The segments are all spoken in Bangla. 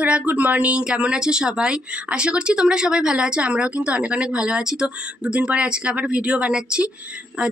বন্ধুরা গুড মর্নিং কেমন আছো সবাই? আশা করছি তোমরা সবাই ভালো আছো, আমরাও কিন্তু অনেক অনেক ভালো আছি। তো দুদিন পরে আজকে আবার ভিডিও বানাচ্ছি।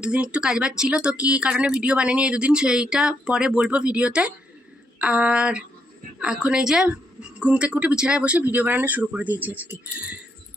দুদিন একটু কাজ বাজ ছিল, তো কী কারণে ভিডিও বানাইনি এই দুদিন সেইটা পরে বলব ভিডিওতে আর এখন এই যে ঘুম থেকে উঠে বিছানায় বসে ভিডিও বানানো শুরু করে দিয়েছি আজকে।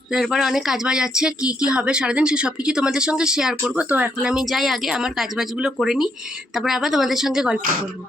তো এরপরে অনেক কাজবাজ আছে, কী কী হবে সারাদিন সে সব কিছু তোমাদের সঙ্গে শেয়ার করব। তো এখন আমি যাই আগে, আমার কাজবাজগুলো করে নিই, তারপরে আবার তোমাদের সঙ্গে গল্প করব।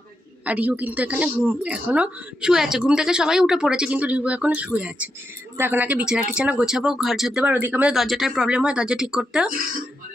আর রিহু কিন্তু এখানে ঘুম এখনও শুয়ে আছে। ঘুম থেকে সবাই উঠে পড়েছে, কিন্তু রিহু এখনও শুয়ে আছে। তো এখন আগে বিছানা টিছানা গোছাবো, ঘর ঝাড় দেবো, আর ওদিকে আমাদের দরজাটার প্রবলেম হয়, দরজা ঠিক করতে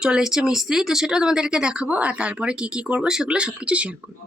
চলে এসছে মিস্ত্রি। তো সেটাও তোমাদেরকে দেখাবো, আর তারপরে কি কি করব সেগুলো সব কিছু শেয়ার করব।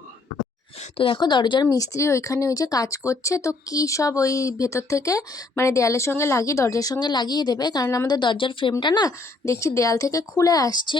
তো দেখো দরজার মিস্ত্রি ওইখানে ওই যে কাজ করছে, তো কী সব ওই ভেতর থেকে মানে দেয়ালের সঙ্গে লাগিয়ে, দরজার সঙ্গে লাগিয়ে দেবে? কারণ আমাদের দরজার ফ্রেমটা না দেখছি দেয়াল থেকে খুলে আসছে।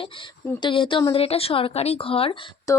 তো যেহেতু আমাদের এটা সরকারি ঘর, তো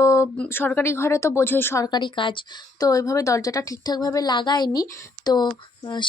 সরকারি ঘরে তো বোঝোই সরকারি কাজ। তো ওইভাবে দরজাটা ঠিকঠাকভাবে লাগায়নি। তো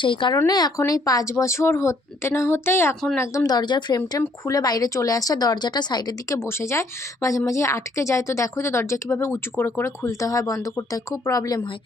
সেই কারণে এখন এই পাঁচ বছর হতে না হতেই এখন একদম দরজার ফ্রেম ট্রেম খুলে বাইরে চলে আসছে। দরজাটা সাইডের দিকে বসে যায়, মাঝে মাঝে আটকে যায়। তো দেখো তো দরজা কীভাবে উঁচু করে করে খুলতে হয়, বন্ধ করতে হয়, খুব প্রবলেম হয়।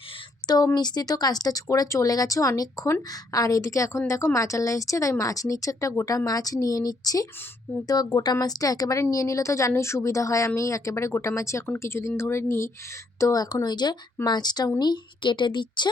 তো মিস্ত্রি তো কাজটা করে চলে গেছে অনেকক্ষণ। আর এদিকে এখন দেখো মাছ আল্লাহ এসছে, তাই মাছ নিচ্ছে, একটা গোটা মাছ নিয়ে নিচ্ছি। তো গোটা মাছটা একেবারে নিয়ে নিলে তো জানোই সুবিধা হয়, আমি একেবারে গোটা মাছই এখন কিছুদিন ধরে নিই। তো এখন ওই যে মাছটা উনি কেটে দিচ্ছে।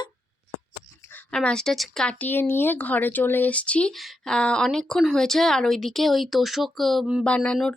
আর মাছটা কাটিয়ে নিয়ে ঘরে চলে এসেছি। অনেকক্ষণ হয়েছে আর ওইদিকে ওই তোষক বানানোর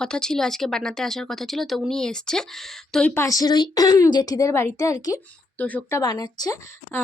কথা ছিল, আজকে বানাতে আসার কথা ছিল, তো উনি এসছে। তো ওই পাশের ওই জেঠিদের বাড়িতে আর কি তোষকটা বানাচ্ছে।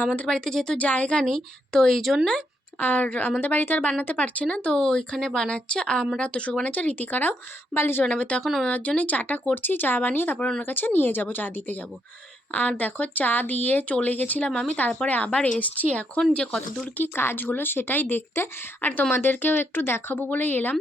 আমাদের বাড়িতে যেহেতু জায়গা নেই, তো এই জন্যে আর আমাদের বাড়িতে আর বানাতে পারছে না। তো ওইখানে বানাচ্ছে, আমরা তোষক বানাচ্ছে রীতিকারাও বালিশ বানাবে। তো এখন ওনার জন্যই চাটা করছি, চা বানিয়ে তারপর ওনার কাছে নিয়ে যাব, চা দিতে যাব। আর দেখো, চা দিয়ে চলে গেছিলাম আমি, তারপরে আবার এসছি। এখন যে কতদূর কি কাজ হলো সেটাই দেখতে। আর তোমাদেরকেও একটু দেখাবো বলেই এলাম।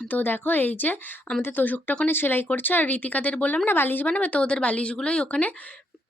তো দেখো, এই যে আমাদের তোষকটা ওখানে সেলাই করছে। আর রীতিকাদের বললাম না, বালিশ বানাবে? তো ওদের বালিশগুলোই ওখানে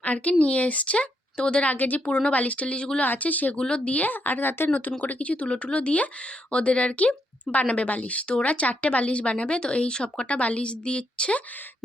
আর কি নিয়ে এসছে। তো ওদের আগে যে পুরনো বালিশ টালিশগুলো আছে সেগুলো দিয়ে আর তাতে নতুন করে কিছু তুলো টুলো দিয়ে ওদের আর কি বানাবে বালিশ। তো ওরা চারটে বালিশ বানাবে, তো এই সব কটা বালিশ দিচ্ছে,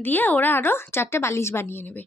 দিয়ে ওরা আরও চারটে বালিশ বানিয়ে নেবে।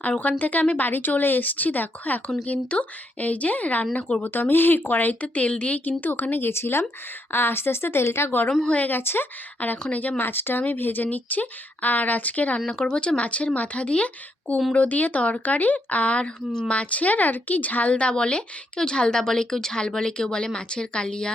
আর ওখান থেকে আমি বাড়ি চলে এসেছি, দেখো, এখন কিন্তু এই যে রান্না করব। তো আমি কড়াইতে তেল দিয়েই কিন্তু ওখানে গেছিলাম। আস্তে আস্তে তেলটা গরম হয়ে গেছে। আর এখন এই যে মাছটা আমি ভেজে নিচ্ছি। আর আজকে রান্না করব হচ্ছে মাছের মাথা দিয়ে কুমড়ো দিয়ে তরকারি আর মাছের আর কি ঝালদা বলে। কেউ ঝালদা বলে, কেউ ঝাল বলে, কেউ বলে মাছের কালিয়া।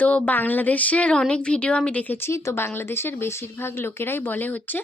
তো বাংলাদেশের অনেক ভিডিও আমি দেখেছি। তো বাংলাদেশের বেশিরভাগ লোকেরাই বলে হচ্ছে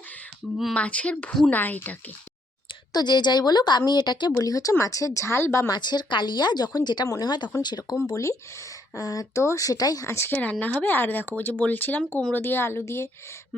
মাছের ভুনা এটাকে। তো যে যাই বলুক, আমি এটাকে বলি হচ্ছে মাছের ঝাল বা মাছের কালিয়া, যখন যেটা মনে হয় তখন সেরকম বলি। তো সেটাই আজকে রান্না হবে। আর দেখো, ওই যে বলছিলাম কুমড়ো দিয়ে, আলু দিয়ে,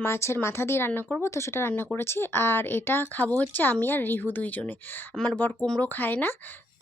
মাছের মাথা দিয়ে রান্না করব, তো সেটা রান্না করেছি। আর এটা খাব হচ্ছে আমি আর রিহু দুইজনে। আমার বর কুমড়ো খায় না,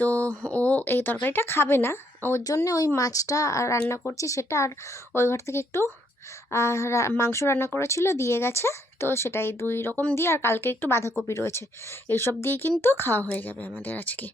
তো ও এই তরকারিটা খাবে না। ওর জন্য ওই মাছটা রান্না করছি, সেটা আর ওই ঘর থেকে একটু মাংস রান্না করেছিল, দিয়ে গেছে। তো সেটাই দুই রকম দিয়ে আর কালকে একটু বাঁধাকপি রয়েছে। এইসব দিয়ে কিন্তু খাওয়া হয়ে যাবে আমাদের আজকে।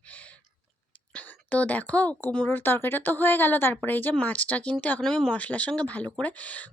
তো দেখো, কুমড়োর তরকারিটা তো হয়ে গেল। তারপরে এই যে মাছটা কিন্তু এখন আমি মশলার সঙ্গে ভালো করে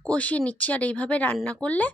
কষিয়ে নিচ্ছি। আর এইভাবে রান্না করলে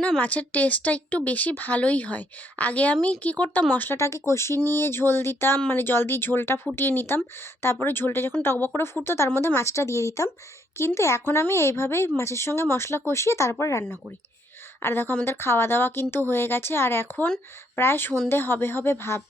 না মাছের টেস্টটা একটু বেশি ভালোই হয়। আগে আমি কি করতাম, মশলাটাকে কষিয়ে নিয়ে ঝোল দিতাম মানে জল দিয়ে ঝোলটা ফুটিয়ে নিতাম। তারপরে ঝোলটা যখন টকবক করে ফুটতো, তার মধ্যে মাছটা দিয়ে দিতাম। কিন্তু এখন আমি এইভাবেই মাছের সঙ্গে মশলা কষিয়ে তারপরে রান্না করি। আর দেখো আমাদের খাওয়া দাওয়া কিন্তু হয়ে গেছে, আর এখন প্রায় সন্ধে হবে হবে ভাব।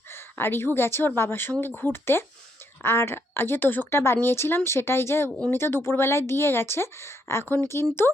আর ইহু গেছে ওর বাবার সঙ্গে ঘুরতে। আর যে তোষকটা বানিয়েছিলাম সেটাই যে উনি তো দুপুরবেলায় দিয়ে গেছে, এখন কিন্তু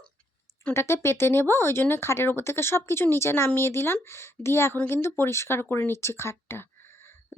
ওটাকে পেতে নেব, ওই জন্য খাটের ওপর থেকে সব কিছু নিচে নামিয়ে দিলাম, দিয়ে এখন কিন্তু পরিষ্কার করে নিচ্ছি খাটটা।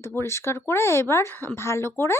তো পরিষ্কার করে এবার ভালো করে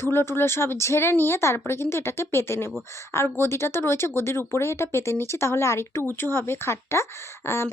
ধুলো টুলো সব ঝেড়ে নিয়ে তারপরে কিন্তু এটাকে পেতে নেব। আর গদিটা তো রয়েছে, গদির উপরেই এটা পেতে নিচ্ছি, তাহলে আরেকটু উঁচু হবে খাটটা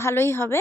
ভালোই হবে।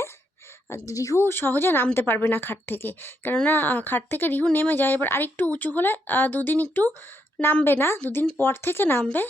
রিহু সহজে নামতে পারবে না খাট থেকে, কেননা খাট থেকে রিহু নেমে যায়, এবার আরেকটু উঁচু হলে দুদিন একটু নামবে না, দুদিন পর থেকে নামবে।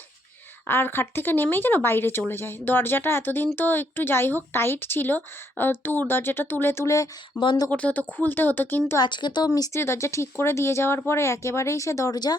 আর খাট থেকে নেমেই যেন বাইরে চলে যায়। দরজাটা এতদিন তো একটু যাই হোক টাইট ছিল। তু, দরজাটা তুলে তুলে বন্ধ করতে হতো, খুলতে হতো। কিন্তু আজকে তো মিস্ত্রি দরজা ঠিক করে দিয়ে যাওয়ার পরে একেবারেই সে দরজা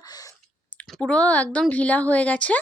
পুরো একদম ঢিলা হয়ে গেছে।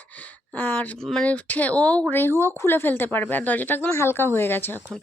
আর মানে ও রেহুও খুলে ফেলতে পারবে। আর দরজাটা একদম হালকা হয়ে গেছে এখন।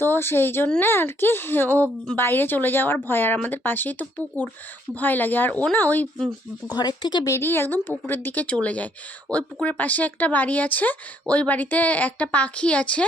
তো সেই জন্যে আর কি ও বাইরে চলে যাওয়ার ভয়, আর আমাদের পাশেই তো পুকুর, ভয় লাগে। আর ও না ওই ঘরের থেকে বেরিয়ে একদম পুকুরের দিকে চলে যায়। ওই পুকুরের পাশে একটা বাড়ি আছে, ওই বাড়িতে একটা পাখি আছে,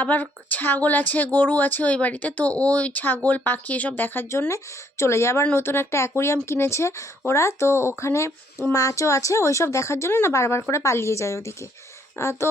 আবার ছাগল আছে, গরু আছে ওই বাড়িতে। তো ওই ছাগল, পাখি এসব দেখার জন্যে চলে যায়। আবার নতুন একটা অ্যাকোরিয়াম কিনেছে ওরা, তো ওখানে মাছও আছে ওই সব দেখার জন্য না বারবার করে পালিয়ে যায় ওদিকে। তো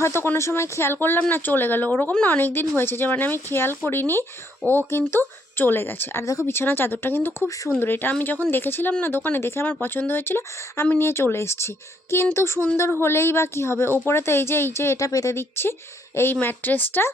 হয়তো কোনো সময় খেয়াল করলাম না, চলে গেল। ওরকম না অনেক দিন হয়েছে যে মানে আমি খেয়াল করিনি, ও কিন্তু চলে গেছে। আর দেখো বিছানা চাদরটা কিন্তু খুব সুন্দর। এটা আমি যখন দেখেছিলাম না, দোকানে দেখে আমার পছন্দ হয়েছিল, আমি নিয়ে চলে এসেছি। কিন্তু সুন্দর হলেই বা কী হবে? ওপরে তো এই যে এই যে এটা পেতে দিচ্ছি, এই ম্যাট্রেসটা,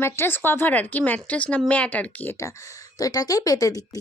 ম্যাট্রেস কভার আর কি, ম্যাট্রেস না ম্যাট আর কি এটা। তো এটাকেই পেতে দিচ্ছি।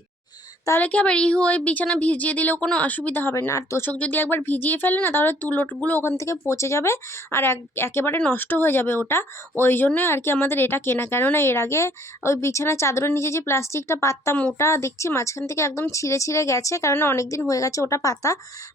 তাহলে কি আবার ইহু ওই বিছানা ভিজিয়ে দিলেও কোনো অসুবিধা হবে না? আর তোষক যদি একবার ভিজিয়ে ফেলে না, তাহলে তুলোগুলো ওখান থেকে পচে যাবে আর এক, একেবারে নষ্ট হয়ে যাবে ওটা। ওই জন্যই আর কি আমাদের এটা কেনা। কেননা এর আগে ওই বিছানা চাদরের নিচে যে প্লাস্টিকটা পাততাম, ওটা দেখছি মাঝখান থেকে একদম ছিঁড়ে ছিঁড়ে গেছে। কেননা অনেক দিন হয়ে গেছে ওটা পাতা,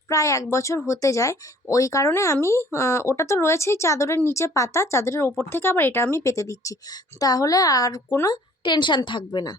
প্রায় এক বছর হতে যায়। ওই কারণে আমি ওটা তো রয়েছেই চাদরের নিচে পাতা, চাদরের ওপর থেকে আবার এটা আমি পেতে দিচ্ছি। তাহলে আর কোনো টেনশন থাকবে না।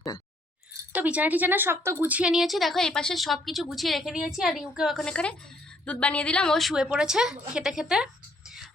তো বিছানা টিছানা সব তো গুছিয়ে নিয়েছি। দেখো, এই পাশে সব কিছু গুছিয়ে রেখে দিয়েছি আর ইউকে ওখানে এখানে দুধ বানিয়ে দিলাম। ও শুয়ে পড়েছে খেতে খেতে।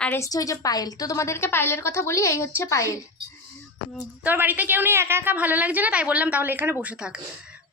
আর এসছে ওই যে পায়েল। তো তোমাদেরকে পায়েলের কথা বলি, এই হচ্ছে পায়েল। তোর বাড়িতে কেউ নেই? একা একা ভালো লাগছে না? তাই বললাম, তাহলে এখানে বসে থাক।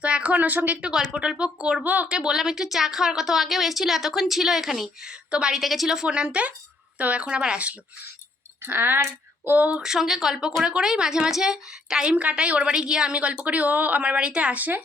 তো এখন ওর সঙ্গে একটু গল্প টল্প করব। ওকে বললাম একটু চা খাওয়ার কথা। আগেও এসেছিল, এতক্ষণ ছিল এখানেই। তো বাড়িতে গেছিল ফোন আনতে। তো এখন আবার আসলো। আর ওর সঙ্গে গল্প করে করেই মাঝে মাঝে টাইম কাটাই। ওর বাড়ি গিয়ে আমি গল্প করি, ও আমার বাড়িতে আসে।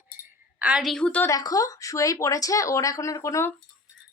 আর রিহু তো দেখো, শুয়েই পড়েছে। ওর এখন আর কোনো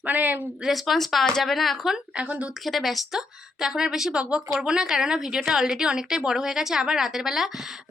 মানে রেসপন্স পাওয়া যাবে না এখন। এখন দুধ খেতে ব্যস্ত। তো এখন আর বেশি বকবক করব না, কেননা ভিডিওটা অলরেডি অনেকটাই বড় হয়ে গেছে। আবার রাতের বেলা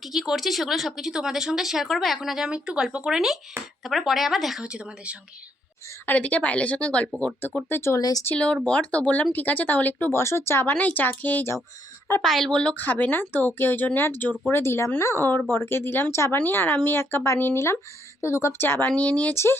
কী কী করছি সেগুলো সব কিছু তোমাদের সঙ্গে শেয়ার করব। এখন আগে আমি একটু গল্প করে নিই, তারপরে পরে আবার দেখা হচ্ছে তোমাদের সঙ্গে। আর এদিকে পায়েলের সঙ্গে গল্প করতে করতে চলে এসেছিল ওর বর। তো বললাম, ঠিক আছে, তাহলে একটু বসো, চা বানাই, চা খেয়েই যাও। আর পায়েল বলল, খাবে না। তো ওকে ওই জন্য আর জোর করে দিলাম না। ওর বরকে দিলাম চা বানিয়ে, আর আমি এক কাপ বানিয়ে নিলাম। তো দু কাপ চা বানিয়ে নিয়েছি।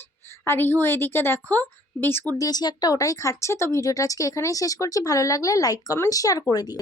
আর ইহু এদিকে দেখো, বিস্কুট দিয়েছি একটা, ওটাই খাচ্ছে। তো ভিডিওটা আজকে এখানেই শেষ করছি। ভালো লাগলে লাইক, কমেন্ট, শেয়ার করে দিও।